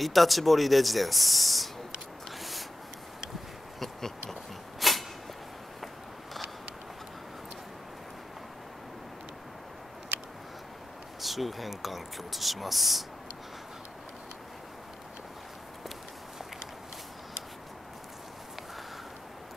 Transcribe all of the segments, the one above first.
イタチボリレジデンス周辺環境映します。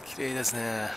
綺麗ですね。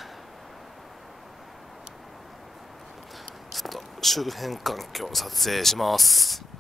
ちょっと周辺環境撮影します。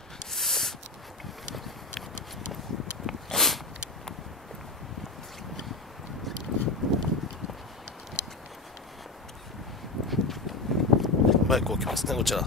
バイク置きますねこちら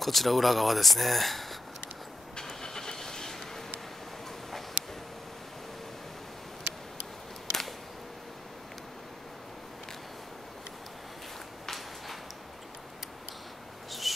こちら裏側ですね。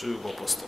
集合ポスト。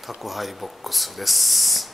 宅配ボックスです。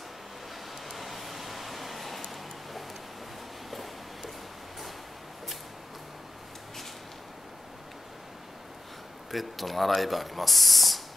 ペットの洗い場あります。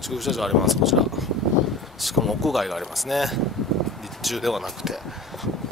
駐車場ありますこちら。しかも屋外がありますね。日中ではなくて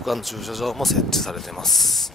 他の駐車場も設置されてます。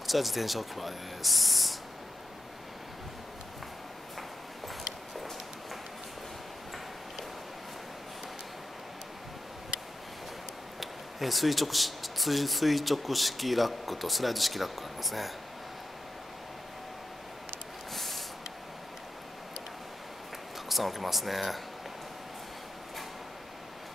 こちら自転車置き場です。えー垂直し垂垂直式ラックとスライド式ラックがありますねたくさん置けますね。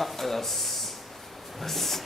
あ、ありがとうございます。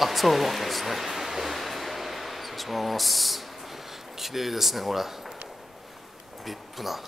あ、そうなんですね。失礼します。綺麗ですね、これ。ビップな。